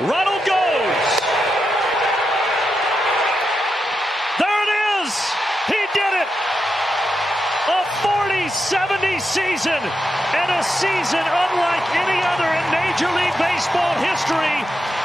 Ronald goes. There it is. He did it. A 40-70 season and a season unlike any other in Major League Baseball history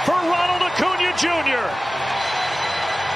for Ronald Acuna Jr.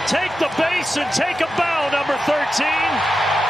Take the base and take a bow, number 13.